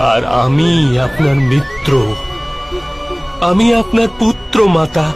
আর আমি আপনার মিত্র। আমি আপনার পুত্র মাতা।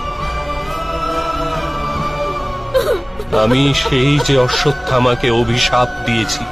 আমি সেই যে অশ্বত্থামাকে অভিশাপ দিয়েছি।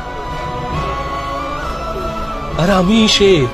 আর আমি সে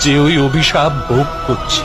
যে ওই অভিশাপ ভোগ করছি।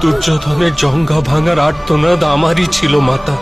দুর্যোধনের জঙ্গা ভাঙার আর্তনাদ আমারই ছিল, মাতা।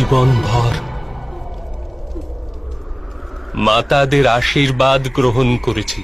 আমি জীবন ভর মাতাদের আশীর্বাদ গ্রহণ করেছি।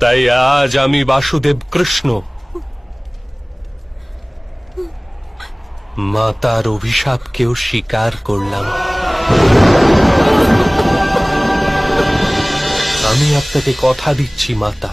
তাই আজ আমি বাসুদেব কৃষ্ণ। মাতার অভিশাপকেও স্বীকার করলাম। আমি আপনাকে কথা দিচ্ছি, মাতা।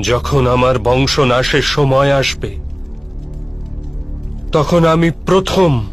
যখন আমার বংশ নাশের সময় আসবে তখন আমি প্রথম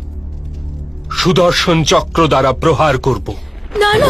সুদর্শন চক্র দ্বারা প্রহার করব। না না।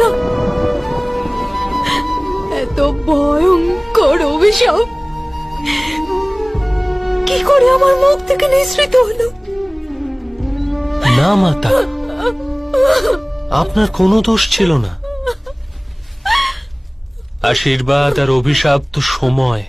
না। এত ভয়ঙ্কর অভিশাপ। কি করে আমার মুখ থেকে নিঃসৃত হলো? না মাতা। আপনার কোনো দোষ ছিল না। আশীর্বাদ আর অভিশাপ তো সময়।